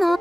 の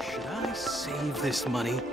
？Should I save this money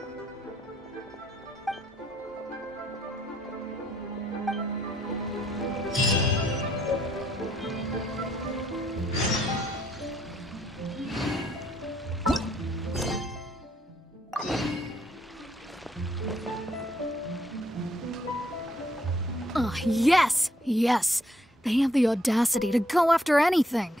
yes. They have the audacity to go after anything.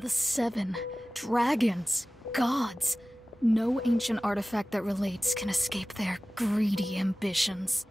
The seven dragons, gods. No ancient artifact that relates can escape their greedy ambitions.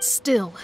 Still,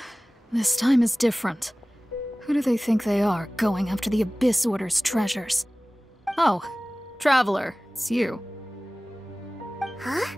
this time is different. Who do they think they are, going after the Abyss Order's treasures? Oh, Traveler, it's you. Huh?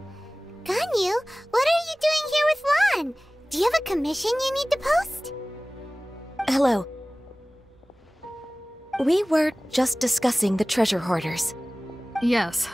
Ganyu, what are you doing here with Lan? Do you have a commission you need to post? Hello. We were just discussing the treasure hoarders. Yes.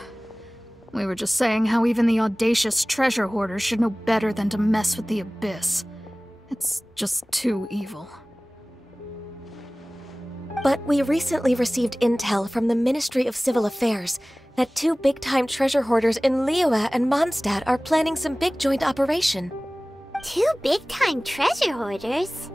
We were just saying how even the audacious treasure hoarders should know better than to mess with the Abyss. It's just too evil. But we recently received intel from the Ministry of Civil Affairs that two big time treasure hoarders in Liyue and Mondstadt are planning some big joint operation. Two big time treasure hoarders?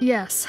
Yes.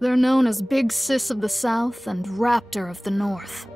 They're known as Big Sis of the South and Raptor of the North.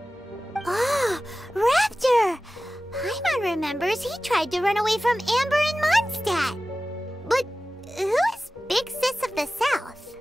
Oh, Raptor! Paimon remembers he tried to run away from Amber and Mondstadt. But who is Big Sis of the South?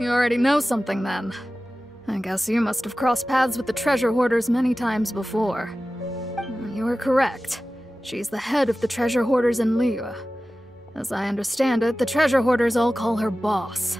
You already know something then. I guess you must have crossed paths with the treasure hoarders many times before. You are correct. She's the head of the treasure hoarders in Liyue. As I understand it, the treasure hoarders all call her boss.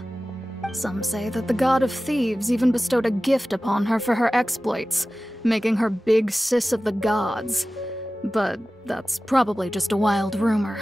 Some say that the god of thieves even bestowed a gift upon her for her exploits, making her big sis of the gods. But that's probably just a wild rumor.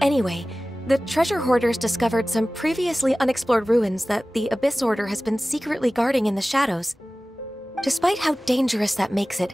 Anyway, the treasure hoarders discovered some previously unexplored ruins that the Abyss Order has been secretly guarding in the shadows. Despite how dangerous that makes it,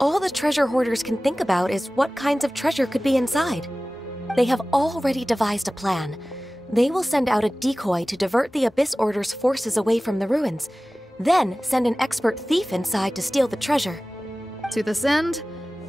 all the treasure hoarders can think about is what kinds of treasure could be inside. They have already devised a plan. They will send out a decoy to divert the Abyss Order's forces away from the ruins, then send an expert thief inside to steal the treasure. To this end,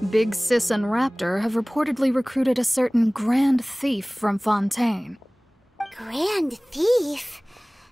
Big Sis and Raptor have reportedly recruited a certain Grand Thief from Fontaine. Grand Thief?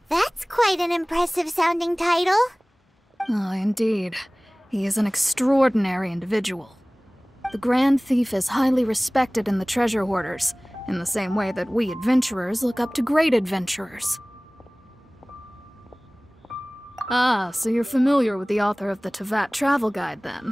That's quite an impressive sounding title. Oh, indeed. He is an extraordinary individual. The Grand Thief is highly respected in the treasure hoarders, in the same way that we adventurers look up to great adventurers. Ah, so you're familiar with the author of the Teyvat Travel Guide, then?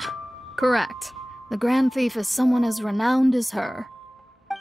Correct. The Grand Thief is someone as renowned as her.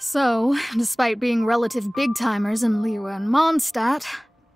So, despite being relative big timers in Liyue and Mondstadt,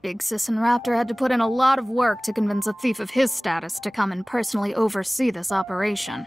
Big Sis and Raptor had to put in a lot of work to convince a thief of his status to come and personally oversee this operation.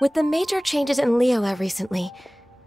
With the major changes in Liyue recently,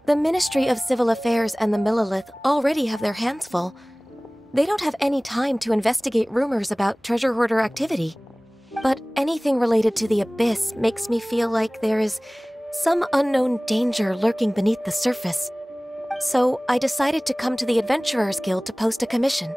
the Ministry of Civil Affairs and the Millelith already have their hands full. They don't have any time to investigate rumors about treasure hoarder activity. But anything related to the Abyss makes me feel like there is some unknown danger lurking beneath the surface. So I decided to come to the Adventurers Guild to post a commission.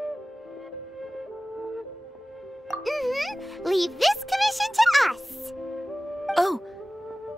Mm-hmm. Leave this commission to us. Oh,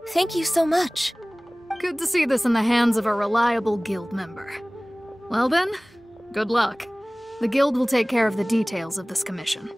thank you so much. Good to see this in the hands of a reliable guild member. Well then, good luck. The guild will take care of the details of this commission.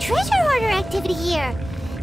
Treasure hoarder activity here.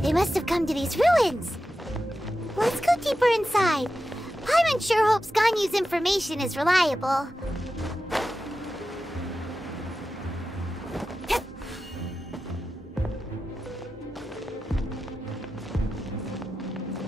They must have come to these ruins. Let's go deeper inside. Paimon sure hopes Ganyu's information is reliable.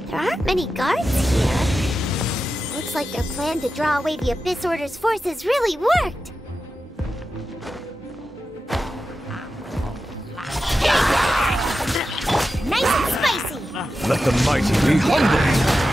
There aren't many guards here. Looks like their plan to draw away the Abyss Order's forces really worked. Nice and spicy! Let the mighty be humbled!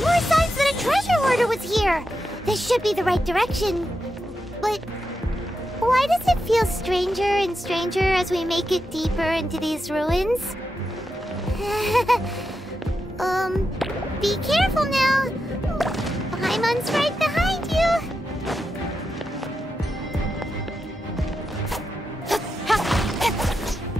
More signs that a treasure hoarder was here! This should be the right direction. But why does it feel stranger and stranger as we make it deeper into these ruins? um, be careful now. Paimon's right behind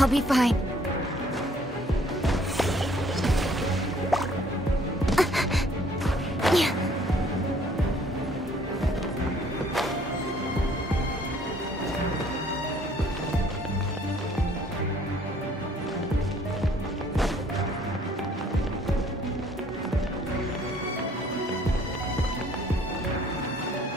I'll be fine.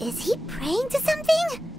Is he praying to something?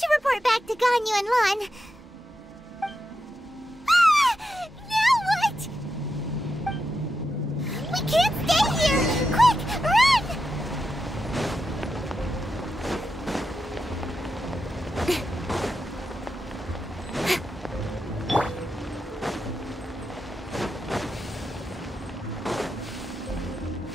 Should report back to Ganyu and Lan. Ah! Now what? We can't stay here!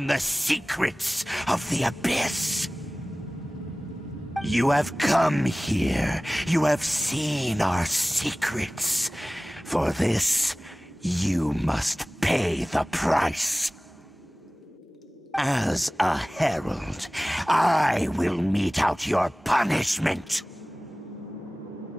On the secrets of the Abyss. You have come here. You have seen our secrets. For this, you must pay the price. As a herald, I will mete out your punishment.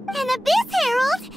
An Abyss Herald?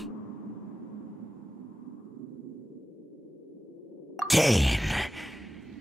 Dain.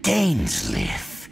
Dainsleif.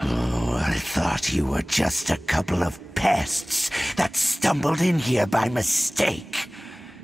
Oh, I thought you were just a couple of pests that stumbled in here by mistake.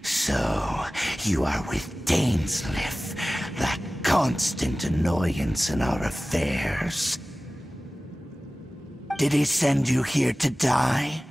So, you are with Dainsleif, that constant annoyance in our affairs. Did he send you here to die?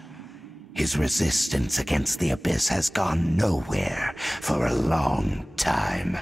His resistance against the Abyss has gone nowhere for a long time.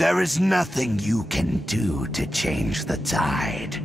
There is nothing you can do to change the tide.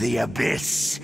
The Abyss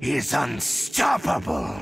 is unstoppable.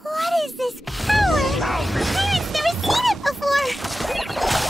What is this power? Pirates never seen it before!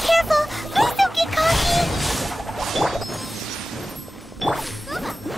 Careful! Please don't get cocky!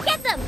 Get them!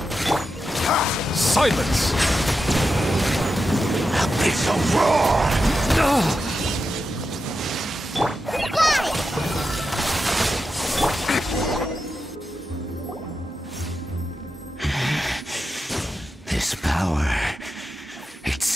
Silence! Abyssal roar! Fly!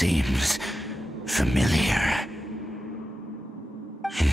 Seems familiar.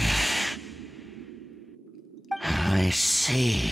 I see.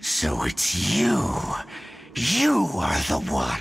So it's you. You are the one.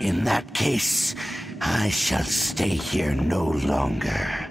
In that case, I shall stay here no longer.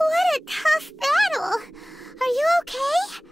What a tough battle! Are you okay?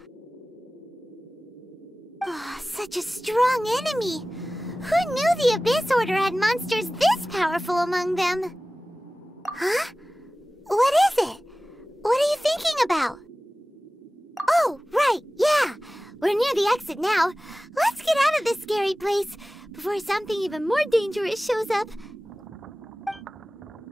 Oh, such a strong enemy! Who knew the Abyss Order had monsters this powerful among them? Huh? What is it? What are you thinking about? Oh, right, yeah! We're near the exit now. Let's get out of this scary place before something even more dangerous shows up.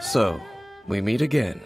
So, we meet again.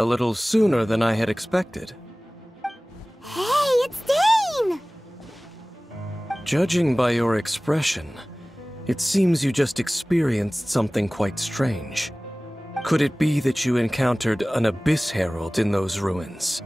A little sooner than I had expected. Hey, it's Dain! Judging by your expression, it seems you just experienced something quite strange. Could it be that you encountered an Abyss Herald in those ruins?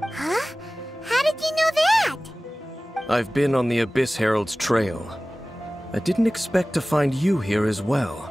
Huh? How did you know that? I've been on the Abyss Herald's trail. I didn't expect to find you here as well.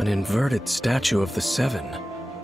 An inverted statue of the Seven,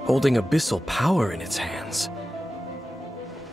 holding abyssal power in its hands.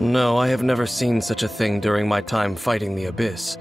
No, I have never seen such a thing during my time fighting the Abyss,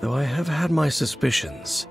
though I have had my suspicions.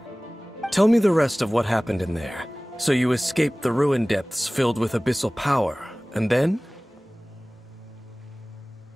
Tell me the rest of what happened in there. So you escaped the ruin depths filled with abyssal power, and then?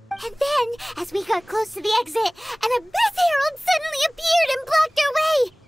And then, as we got close to the exit, an Abyss Herald suddenly appeared and blocked our way!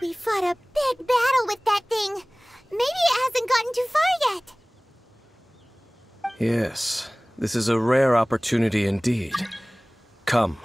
We fought a big battle with that thing. Maybe it hasn't gotten too far yet. Yes, this is a rare opportunity indeed. Come,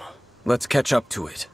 let's catch up to it.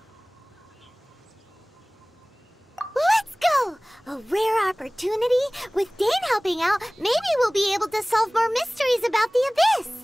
Let's go! A rare opportunity? With Dain helping out, maybe we'll be able to solve more mysteries about the Abyss!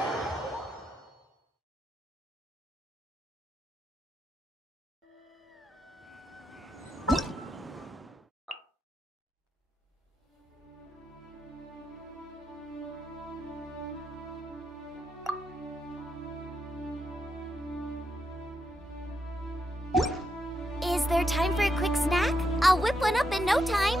Is there time for a quick snack? I'll whip one up in no time.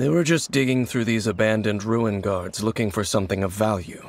They were just digging through these abandoned ruin guards looking for something of value.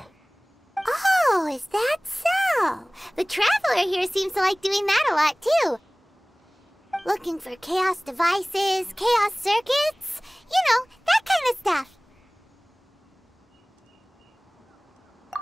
Oh, is that so? The Traveler here seems to like doing that a lot too. Looking for chaos devices, chaos circuits, you know, that kind of stuff.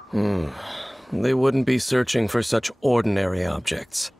Hmm. They wouldn't be searching for such ordinary objects.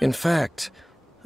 In fact,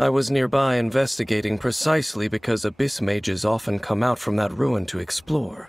I was nearby investigating precisely because abyss mages often come out from that ruin to explore.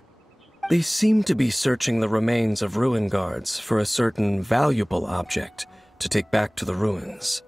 They seem to be searching the remains of ruin guards for a certain valuable object to take back to the ruins.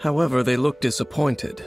However, they look disappointed,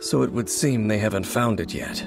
so it would seem they haven't found it yet.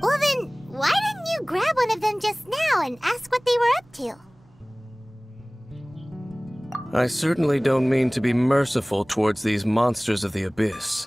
Well then, why didn't you grab one of them just now and ask what they were up to? I certainly don't mean to be merciful towards these monsters of the abyss,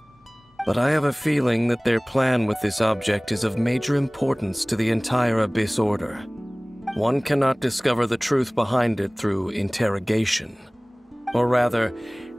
but I have a feeling that their plan with this object is of major importance to the entire Abyss Order. One cannot discover the truth behind it through interrogation. Or rather,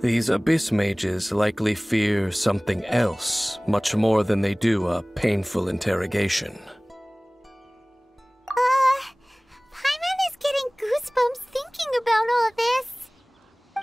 these Abyss mages likely fear something else much more than they do a painful interrogation.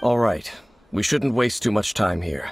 All right, we shouldn't waste too much time here.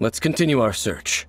Let's continue our search.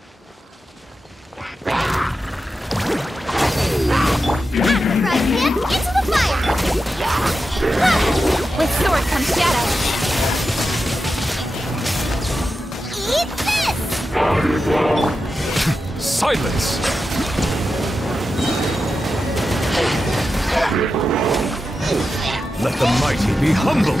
Let the mighty be humbled!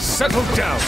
Settle down!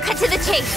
Cut to the chase.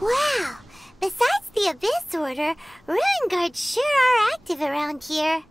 Wow! Besides the Abyss Order, Ruin Guards sure are active around here.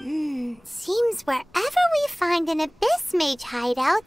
Seems wherever we find an Abyss Mage hideout,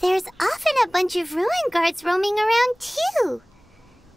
there's often a bunch of Ruin Guards roaming around too.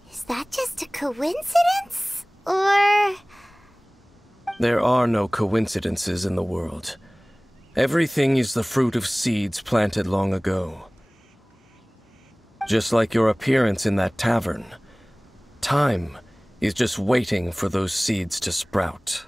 Is that just a coincidence? Or... There are no coincidences in the world. Everything is the fruit of seeds planted long ago. Just like your appearance in that tavern, time is just waiting for those seeds to sprout.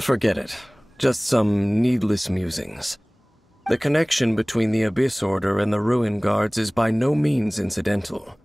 Forget it. Just some needless musings. The connection between the Abyss Order and the Ruin Guards is by no means incidental.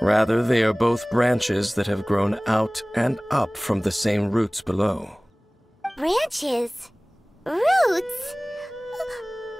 Rather, they are both branches that have grown out and up from the same roots below. branches? Roots?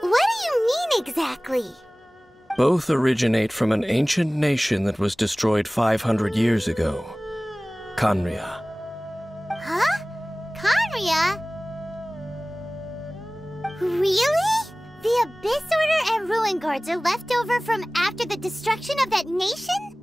What do you mean exactly? Both originate from an ancient nation that was destroyed 500 years ago Khaenri'ah. The Abyss Order and Ruin Guards are left over from after the destruction of that nation?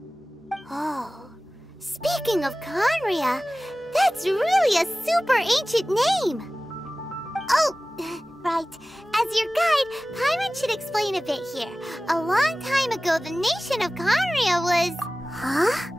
Oh, speaking of Khaenri'ah, that's really a super ancient name. Oh, right. As your guide, Paimon should explain a bit here. A long time ago, the nation of Khaenri'ah was. Huh?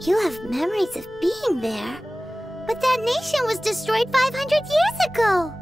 You have memories of being there. But that nation was destroyed 500 years ago.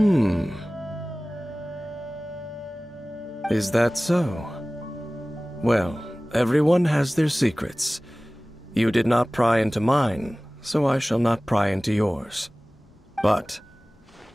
Hmm. Is that so? Well, everyone has their secrets. You did not pry into mine, so I shall not pry into yours. But,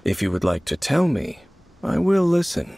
if you would like to tell me, I will listen.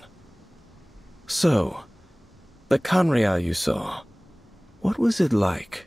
So, the Khaenri'ah you saw, what was it like?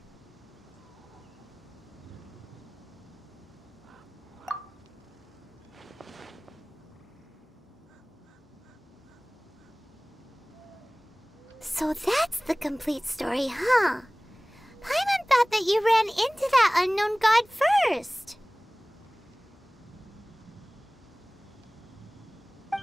So that's the complete story, huh? Paimon thought that you ran into that unknown god first.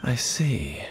I see.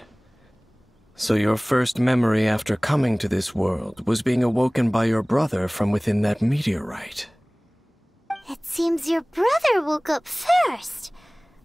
So your first memory after coming to this world was being awoken by your brother from within that meteorite. It seems your brother woke up first.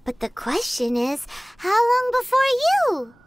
But the question is, how long before you?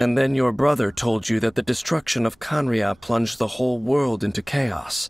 And then your brother told you that the destruction of Khaenri'ah plunged the whole world into chaos,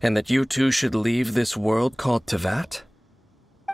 and that you two should leave this world called Teyvat?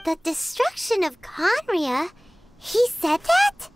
The destruction of Khaenri'ah? He said that?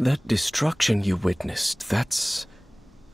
That destruction you witnessed, that's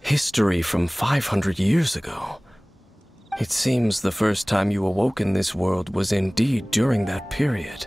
history from 500 years ago. It seems the first time you awoke in this world was indeed during that period.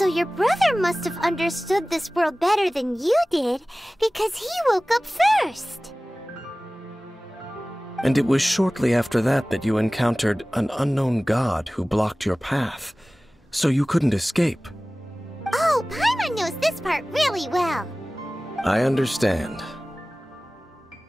So your brother must have understood this world better than you did, because he woke up first. And it was shortly after that that you encountered an unknown god who blocked your path, so you couldn't escape. Oh, Paimon knows this part really well. I understand.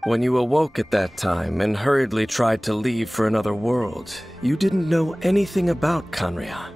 When you awoke at that time and hurriedly tried to leave for another world, you didn't know anything about Khaenri'ah.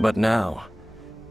But now,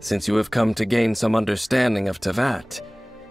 since you have come to gain some understanding of Teyvat,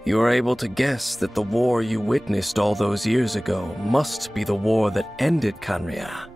you are able to guess that the war you witnessed all those years ago must be the war that ended Khaenri'ah.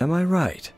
Am I right?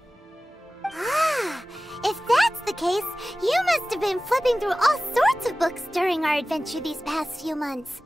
Ah, if that's the case, you must have been flipping through all sorts of books during our adventure these past few months.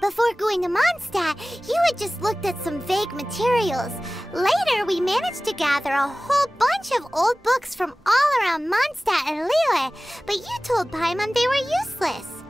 Before going to Mondstadt, you had just looked at some vague materials. Later, we managed to gather a whole bunch of old books from all around Mondstadt and Liyue, but you told Paimon they were useless.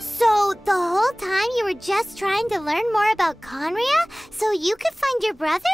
So, the whole time you were just trying to learn more about Khaenri'ah so you could find your brother?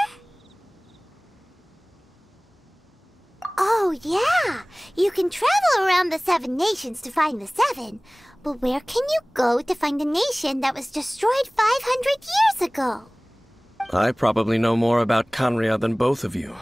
Oh, yeah! You can travel around the Seven Nations to find the Seven, but where can you go to find a nation that was destroyed 500 years ago? I probably know more about Khaenri'ah than both of you.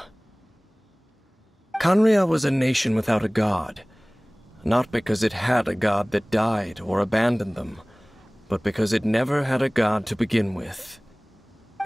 Khaenri'ah was a nation without a god. Not because it had a god that died or abandoned them, but because it never had a god to begin with.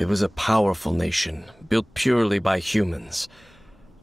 It was a powerful nation, built purely by humans.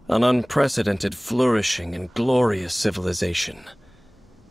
An unprecedented, flourishing, and glorious civilization.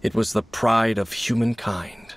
It was the pride of humankind.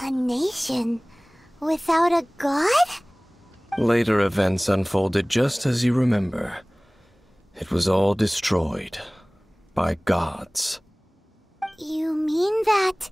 A nation without a god? Later events unfolded just as you remember. It was all destroyed by gods. You mean that.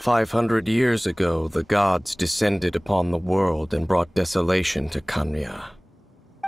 Five hundred years ago, the gods descended upon the world and brought desolation to Khaenri'ah.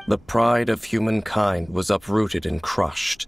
The pride of humankind was uprooted and crushed,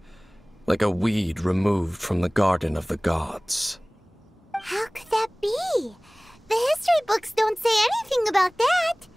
like a weed removed from the garden of the gods. How could that be? The history books don't say anything about that.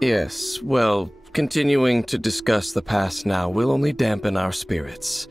Yes, well, continuing to discuss the past now will only dampen our spirits.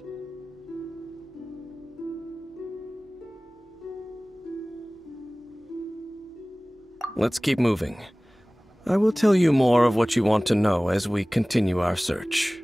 Let's keep moving. I will tell you more of what you want to know as we continue our search.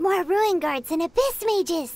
More ruin guards and abyss mages.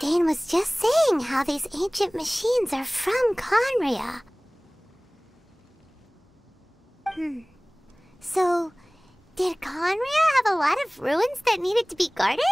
Dain was just saying how these ancient machines are from Khaenri'ah. Hmm. So, did Khaenri'ah have a lot of ruins that needed to be guarded?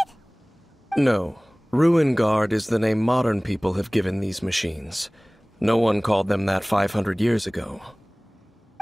No. Ruin Guard is the name modern people have given these machines. No one called them that 500 years ago.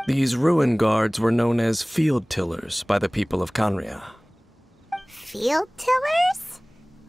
These ruin guards were known as field tillers by the people of Khaenri'ah. Field tillers?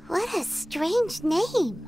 What a strange name.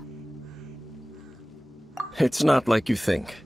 It's not like you think.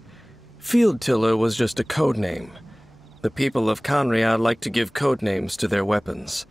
Field tiller was just a code name. The people of Khaenri'ah like to give code names to their weapons.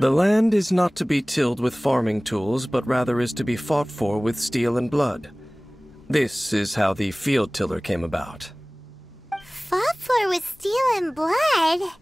The land is not to be tilled with farming tools, but rather is to be fought for with steel and blood. This is how the field tiller came about. Fought for with steel and blood?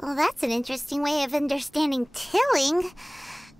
Well, that's an interesting way of understanding tilling.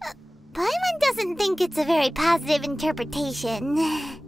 Uh, Paimon doesn't think it's a very positive interpretation.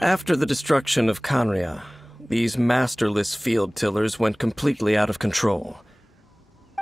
After the destruction of Khaenri'ah, these masterless field tillers went completely out of control.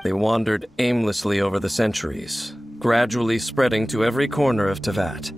They wandered aimlessly over the centuries, gradually spreading to every corner of Teyvat.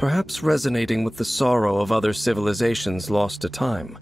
Perhaps resonating with the sorrow of other civilizations lost to time,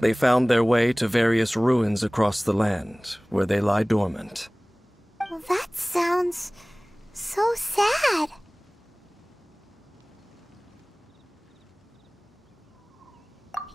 they found their way to various ruins across the land, where they lie dormant. Well, that sounds so sad.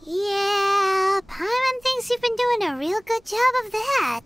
Yeah, Paimon thinks you've been doing a real good job of that.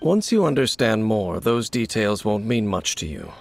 Once you understand more, those details won't mean much to you.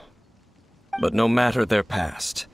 But no matter their past,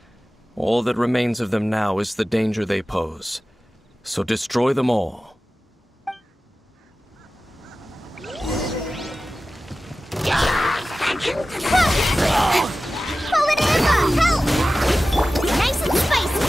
all that remains of them now is the danger they pose. So destroy them all. Hold it in Help! Nice and spicy!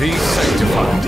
Be sanctified.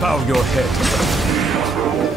Bow your head.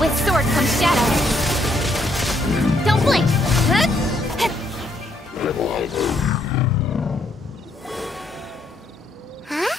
With sword comes shadow. Don't blink. Huh?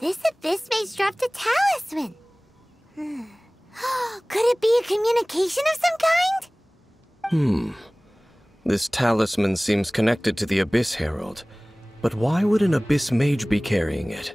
This abyss mage dropped a talisman. Hmm. Could it be a communication of some kind? Hmm. This talisman seems connected to the Abyss Herald. But why would an Abyss Mage be carrying it?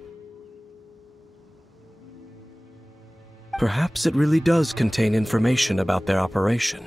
Perhaps it really does contain information about their operation.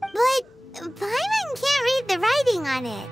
But Paimon can't read the writing on it.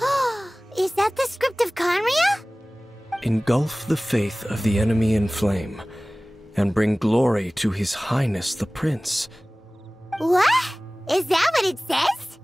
Oh, is that the script of Khaenri'ah? Engulf the faith of the enemy in flame, and bring glory to His Highness the Prince. What? Is that what it says?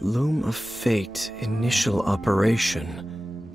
Loom of Fate initial operation.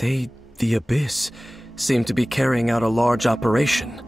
They, the Abyss, seem to be carrying out a large operation.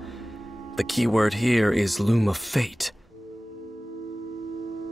The keyword here is Loom of Fate.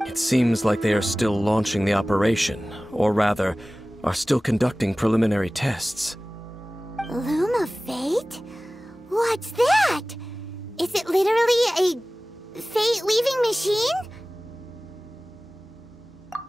It seems like they are still launching the operation, or rather, are still conducting preliminary tests. Loom of Fate? What's that? Is it literally a fate leaving machine?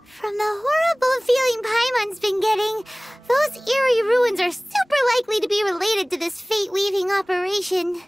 From the horrible feeling Paimon's been getting, those eerie ruins are super likely to be related to this fate-weaving operation.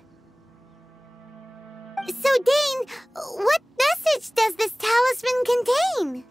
So, Dain, what message does this talisman contain?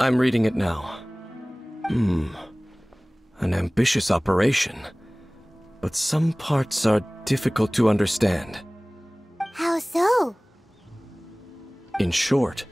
I'm reading it now. Hmm. An ambitious operation. But some parts are difficult to understand. How so? In short,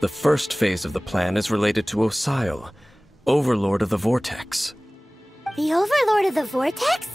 the first phase of the plan is related to Osial, Overlord of the Vortex. The Overlord of the Vortex?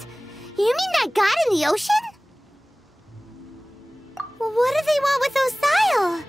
You mean that god in the ocean? What do they want with Osial?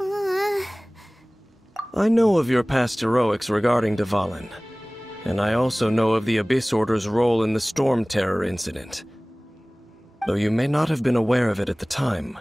Uh, I know of your past heroics regarding Dvalin, and I also know of the Abyss Order's role in the Storm Terror incident. Though you may not have been aware of it at the time,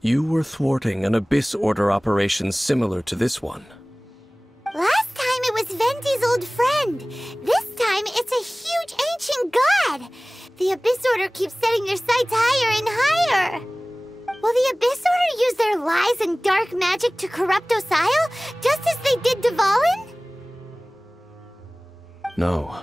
you were thwarting an Abyss Order operation similar to this one. The Abyss Order keeps setting their sights higher and higher. Will the Abyss Order use their lies and dark magic to corrupt Osial, just as they did Dvalin? No.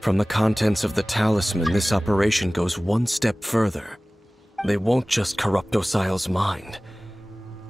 From the contents of the talisman, this operation goes one step further. They won't just corrupt Osial's mind.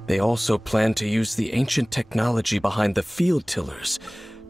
They also plan to use the ancient technology behind the field tillers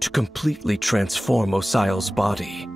to completely transform Osial's body.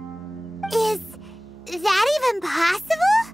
Is that even possible?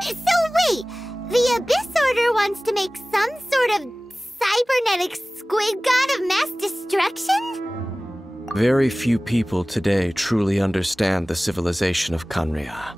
So wait, the Abyss Order wants to make some sort of cybernetic squid god of mass destruction? Very few people today truly understand the civilization of Khaenri'ah.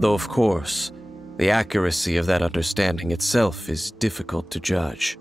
Though, of course, the accuracy of that understanding itself is difficult to judge.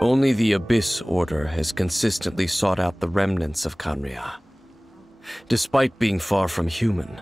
Only the Abyss Order has consistently sought out the remnants of Khaenri'ah. Despite being far from human,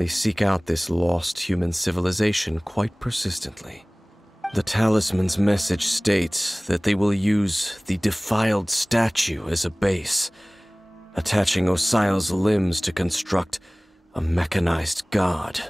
they seek out this lost human civilization quite persistently. The talisman's message states that they will use the defiled statue as a base, attaching Osial's limbs to construct a mechanized god.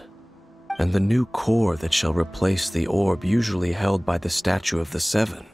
And the new core that shall replace the orb usually held by the statue of the Seven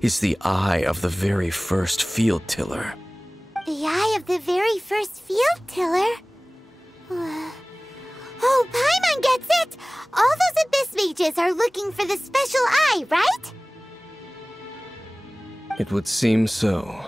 is the eye of the very first field tiller. The eye of the very first field tiller? oh, Paimon gets it! All those Abyss mages are looking for the special eye, right? It would seem so.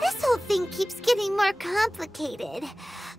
This whole thing keeps getting more complicated.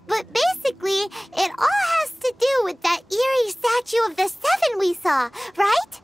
But basically, it all has to do with that eerie statue of the Seven we saw, right?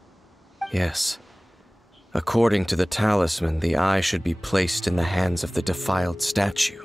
Yes. According to the talisman, the eye should be placed in the hands of the defiled statue,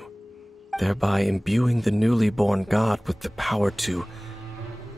thereby imbuing the newly born god with the power to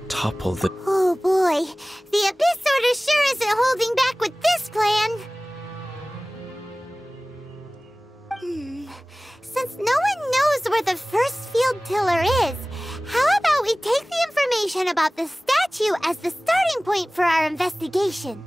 topple the. Oh boy, the Abyss Order sure isn't holding back with this plan. Hmm. Since no one knows where the first field tiller is, how about we take the information about the statue as the starting point for our investigation?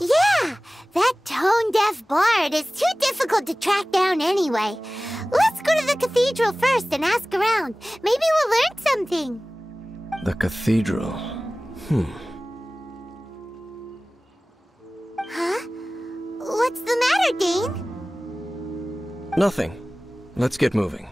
Yeah, that tone-deaf bard is too difficult to track down anyway. Let's go to the cathedral first and ask around. Maybe we'll learn something. The cathedral. Hmm. Huh? What's the matter, Dain? Nothing. Let's get moving.